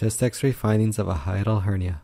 Chest x-ray findings of a hiatal hernia.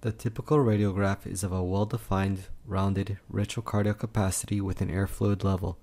The typical radiograph is of a well-defined, rounded retrocardiac opacity with an air fluid level.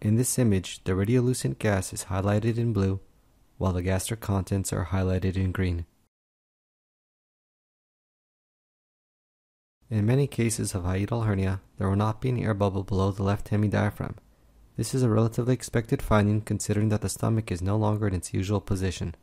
In this image, the radiolucent gas is highlighted in blue, while the gastric contents are highlighted in green. In many cases of hiatal hernia, there will not be an air bubble below the left hemidiaphragm. This is a relatively expected finding considering that the stomach is no longer in its usual position.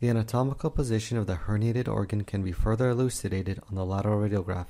The anatomical position of the herniated organ can be further elucidated on the lateral radiograph.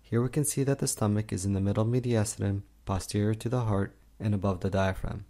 Here we can see that the stomach is in the middle mediastinum, posterior to the heart, and above the diaphragm.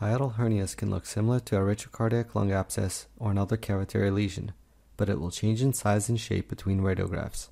Hiatal hernias can look similar to a retrocardiac lung abscess or another cavitary lesion, but it will change in size and shape between radiographs.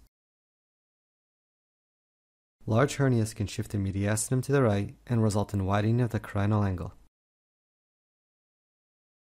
Large hernias can shift the mediastinum to the right and result in widening of the carinal angle.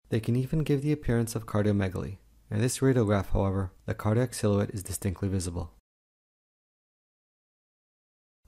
They can even give the appearance of cardiomegaly. In this radiograph, however, the cardiac silhouette is distinctly visible.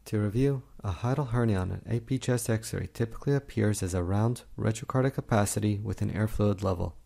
To review, a hiatal hernia on an AP chest X-ray typically appears as a round retrocardiac opacity with an air fluid level.